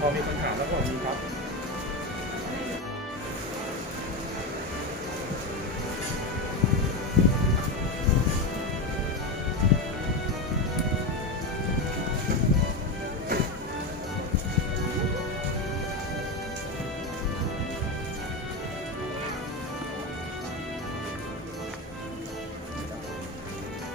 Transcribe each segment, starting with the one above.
พอมีคำถามแล้วก็มีครับ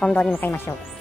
本堂に向かいましょう。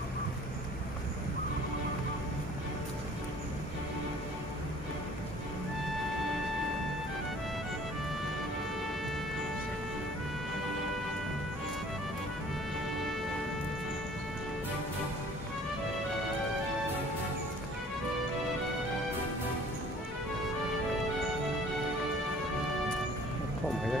ผมให้ได้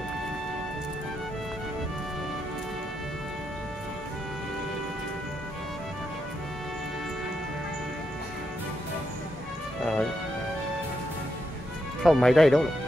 อ่าเข้าไม่ได้แล้วเหรออ๋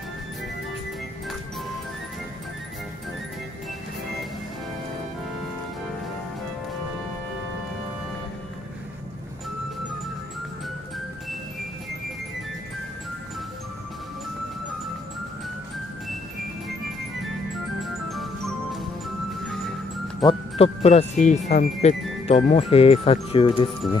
ワットプラシーサンペットも閉鎖中ですね。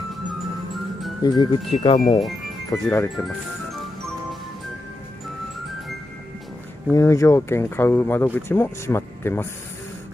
入り口がもう閉じられてます。入場券買う窓口も閉まってます。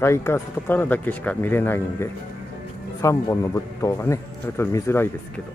外から外からだけしか見れないんで、3本の仏塔がね、ちょっと見づらいですけど。